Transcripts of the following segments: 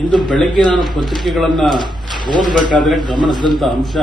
ಇಂದು ಬೆಳಗ್ಗೆ ನಾನು ಪತ್ರಿಕೆಗಳನ್ನ ಓದಬೇಕಾದ್ರೆ ಗಮನಿಸಿದಂತ ಅಂಶ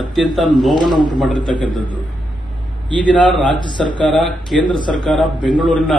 ಅತ್ಯಂತ ನೋವನ್ನು ಉಂಟು ಮಾಡಿರ್ತಕ್ಕಂಥದ್ದು. ಈ ದಿನ ರಾಜ್ಯ ಸರ್ಕಾರ, ಕೇಂದ್ರ ಸರ್ಕಾರ ಬೆಂಗಳೂರಿನ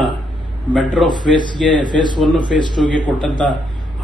ಮೆಟ್ರೋ ಫೇಸ್ಗೆ, ಫೇಸ್ ಒನ್, ಫೇಸ್ ಟೂಗೆ ಕೊಟ್ಟಂತ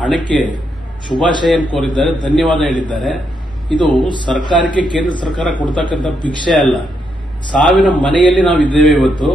ಹಣಕ್ಕೆ ಶುಭಾಶಯ ಕೋರಿದ್ದಾರೆ, ಧನ್ಯವಾದ ಹೇಳಿದ್ದಾರೆ. ಇದು ಸರ್ಕಾರಕ್ಕೆ ಕೇಂದ್ರ ಸರ್ಕಾರ ಕೊಡ್ತಕ್ಕಂಥ ಭಿಕ್ಷೆ ಅಲ್ಲ. ಸಾವಿನ ಮನೆಯಲ್ಲಿ ನಾವು ಇದ್ದೇವೆ ಇವತ್ತು.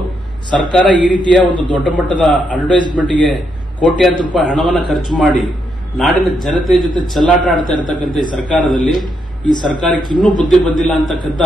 ಸರ್ಕಾರ ಈ ರೀತಿಯ ಒಂದು ದೊಡ್ಡ ಮಟ್ಟದ ಅಡ್ವರ್ಟೈಸ್ಮೆಂಟ್ಗೆ ಕೋಟ್ಯಾಂತರ ರೂಪಾಯಿ ಹಣವನ್ನು ಖರ್ಚು ಮಾಡಿ ನಾಡಿನ ಜನತೆ ಜೊತೆ ಚೆಲ್ಲಾಟ ಆಡ್ತಾ ಇರತಕ್ಕಂಥ ಈ ಸರ್ಕಾರದಲ್ಲಿ ಈ ಸರ್ಕಾರಕ್ಕೆ ಇನ್ನೂ ಬುದ್ಧಿ ಬಂದಿಲ್ಲ ಅಂತಕ್ಕಂಥ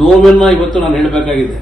ನೋವನ್ನ ಇವತ್ತು ನಾನು ಹೇಳಬೇಕಾಗಿದೆ.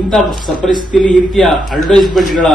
ಇಂಥ ಪರಿಸ್ಥಿತಿಯಲ್ಲಿ ಈ ರೀತಿಯ ಅಡ್ವರ್ಟೈಸ್ಮೆಂಟ್ಗಳ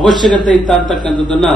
ಅವಶ್ಯಕತೆ ಇತ್ತ ಅಂತಕ್ಕಂಥದ್ದನ್ನ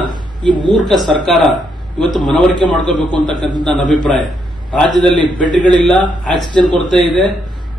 ಈ ಮೂರ್ಖ ಸರ್ಕಾರ ಇವತ್ತು ಮನವರಿಕೆ ಮಾಡ್ಕೋಬೇಕು ಅಂತಕ್ಕಂಥದ್ದು ನನ್ನ ಅಭಿಪ್ರಾಯ. ರಾಜ್ಯದಲ್ಲಿ ಬೆಡ್ಗಳಿಲ್ಲ, ಆಕ್ಸಿಜನ್ ಕೊರತೆ ಇದೆ,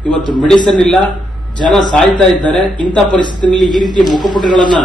ಇವತ್ತು ಮೆಡಿಸಿನ್ ಇಲ್ಲ, ಜನ ಸಾಯ್ತಾ ಇದ್ದಾರೆ. ಇಂಥ ಪರಿಸ್ಥಿತಿಯಲ್ಲಿ ಈ ರೀತಿಯ ಮುಖಪುಟಗಳನ್ನ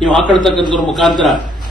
ನೀವು ಹಾಕೊಳ್ತಕ್ಕಂಥವ್ರ ಮುಖಾಂತರ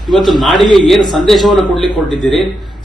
ಇವತ್ತು ನಾಡಿಗೆ ಏನು ಸಂದೇಶವನ್ನು ಕೊಡ್ಲಿಕ್ಕೆ ಕೊಟ್ಟಿದ್ದೀರಿ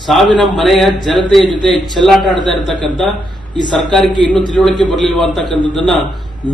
ಸಾವಿನ ಮನೆಯ ಜನತೆಯ ಜೊತೆ ಚೆಲ್ಲಾಟ ಆಡ್ತಾ ಇರತಕ್ಕಂಥ ಈ ಸರ್ಕಾರಕ್ಕೆ ಇನ್ನೂ ತಿಳುವಳಿಕೆ ಬರಲಿಲ್ವಾ ಅಂತಕ್ಕಂಥದ್ದನ್ನ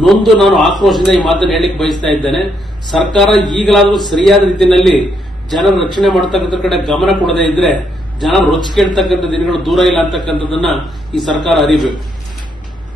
ನೊಂದು ನಾನು ಆಕ್ರೋಶದಿಂದ ಈ ಮಾತನ್ನು ಹೇಳಿಕ್ಕೆ ಬಯಸ್ತಾ ಇದ್ದೇನೆ. ಸರ್ಕಾರ ಈಗಲಾದರೂ ಸರಿಯಾದ ರೀತಿಯಲ್ಲಿ ಜನರ ರಕ್ಷಣೆ ಮಾಡತಕ್ಕಂಥ ಕಡೆ ಗಮನ ಕೊಡದೇ ಇದ್ರೆ ಜನ ರೊಚ್ಚಿಕೆಡ್ತಕ್ಕಂಥ ದಿನಗಳು ದೂರ ಇಲ್ಲ ಅಂತಕ್ಕಂಥದ್ದನ್ನ ಈ ಸರ್ಕಾರ ಅರಿಬೇಕು.